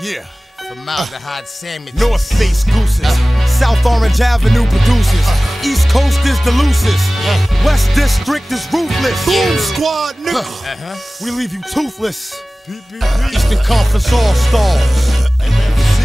Yeah. Formaldehyde sandwich. Uh, North Face gooses. South Orange Avenue produces. East Coast is the loosest. West District is ruthless. Boom squad, nigga. Uh-huh. We leave you toothless. Uh, Eastern Conference All Stars.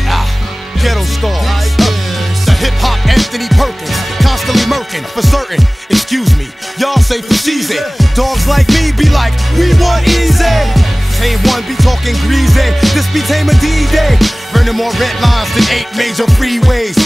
Ah, ghetto stars. Uh. The hip hop Anthony Perkins. Constantly murking for certain. Excuse me. Y'all say for cheesy. Dogs like me be like, we want easy. Tame one be talking greasy. This be tame a D-Day. Burning more red lines than eight major freeways.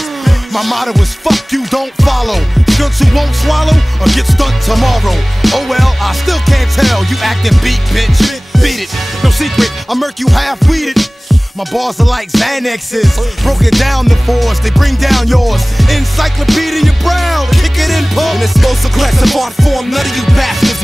My motto is fuck you, don't follow. Skunks who won't swallow or get stuck tomorrow. Oh well, I still can't tell. You acting beat, bitch. Beat it. No secret, I murk you half weeded. My bars are like Xanaxes. Broken down the fours, they bring down yours. Encyclopedia Brown, kick it in, pull. In this most aggressive art form, none of you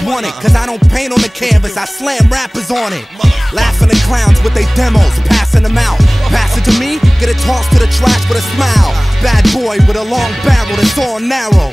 want it. Cause I don't paint on the canvas, I slam rappers on it. Laughing at clowns with their demos, passing them out. Pass it to me, get it tossed to the trash with a smile. Bad boy with a long barrel that's all narrow.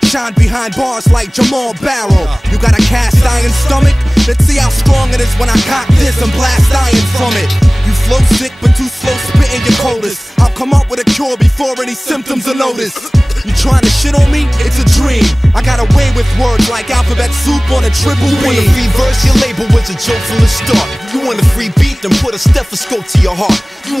Shine behind bars like Jamal Barrow. You got a cast iron stomach? Let's see how strong it is when I cock this and blast iron from it. You flow sick, but too slow spitting your coldest. Come up with a cure before any symptoms are noticed. You trying to shit on me? It's a dream. I got away with words like alphabet soup on a triple You want a free verse, your label was a joke from the start. You want a free beat, then put a stethoscope to your heart. You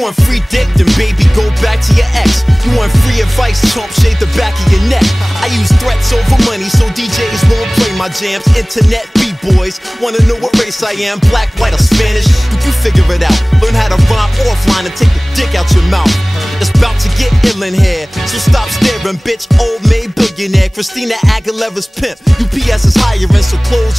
want free dick, then baby, go back to your ex. You want free advice, chump, shave the back of your neck. I use threats over money, so DJs won't my jams. Internet B-boys wanna know what race I am, black, white, or Spanish. You can figure it out. Learn how to rhyme offline and take the dick out your mouth. It's about to get ill in here, so stop staring, bitch. Old maid billionaire, Christina Aguilera's pimp. UPS is hiring, so close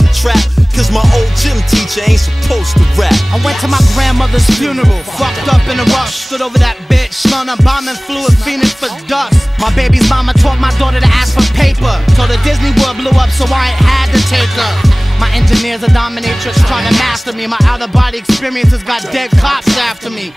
your trap. Cause my old gym teacher ain't supposed to rap. I went to my grandmother's funeral, fucked up in a rush. Stood over that bitch, smelling embalming fluid, fiending for dust. My baby's mama taught my daughter to ask for paper. Till the Disney World blew up, so I ain't had to take her. My engineer's are dominatrix trying to master me. My out of body experiences got dead cops after me.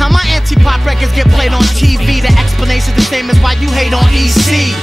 How my anti pop records get played on TV? The explanation's the same as why you hate on EC.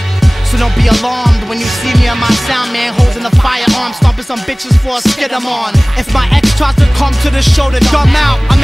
So don't be alarmed when you see me on my sound man holding a firearm, stomping some bitches for a skid I'm on. If my ex tries to come to the show to dumb out, I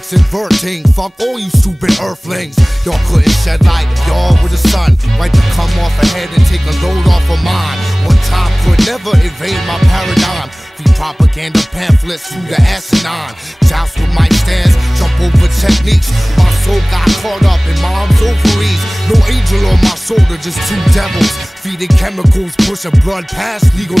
Inverting. Fuck all you stupid earthlings. Y'all couldn't shed light if y'all were the sun. Right to come off ahead and take a load off of mine. One time could never invade my paradigm. Feed propaganda pamphlets through the asinine. Joust with my stands, jump over techniques. My soul got caught up in mom's ovaries. No angel on my shoulder, just two devils. Feeding chemicals, pushing blood past legal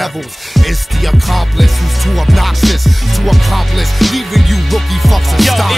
levels. It's the accomplice who's too obnoxious to accomplish, leaving you rookie fucks.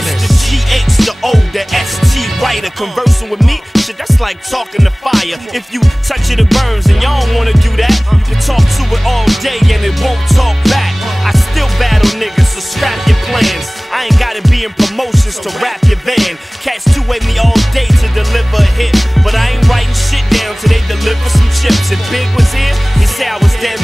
It's the GH, the O, the ST writer. Conversing with me, shit, that's like talking to fire. If you touch it, it burns, and y'all don't wanna do that. You can talk to it all day, and it won't talk back. I still battle niggas, so scrap your plans. I ain't gotta be in promotions to rap your band. Cats two way me all day to deliver a hit, but I ain't writing shit down till they deliver some chips. If Big was here, he'd say I was dead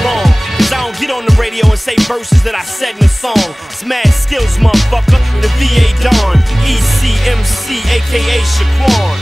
wrong. Cause I don't get on the radio and say verses that I said in the song. It's Mad Skillz, motherfucker. The VA Don, ECMC, aka Shaquan.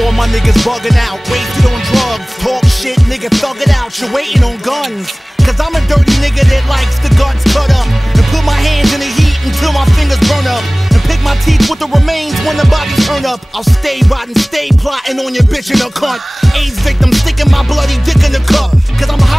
All my niggas bugging out, wasted on drugs. Talk shit, nigga, thug it out. You're waiting on guns. Cause I'm a dirty nigga that likes the guts cut up. And put my hands in the heat until my fingers burn up. And pick my teeth with the remains when the bodies turn up. I'll stay riding, stay plotting on your bitch in a cunt. AIDS victim sticking my bloody dick in the cup. Cause I'm hotter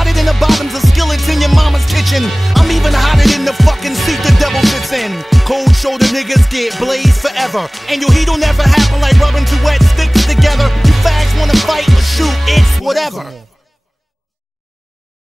forever. And your heat'll never happen like rubbing two wet sticks together. You fags wanna fight or shoot, it's whatever.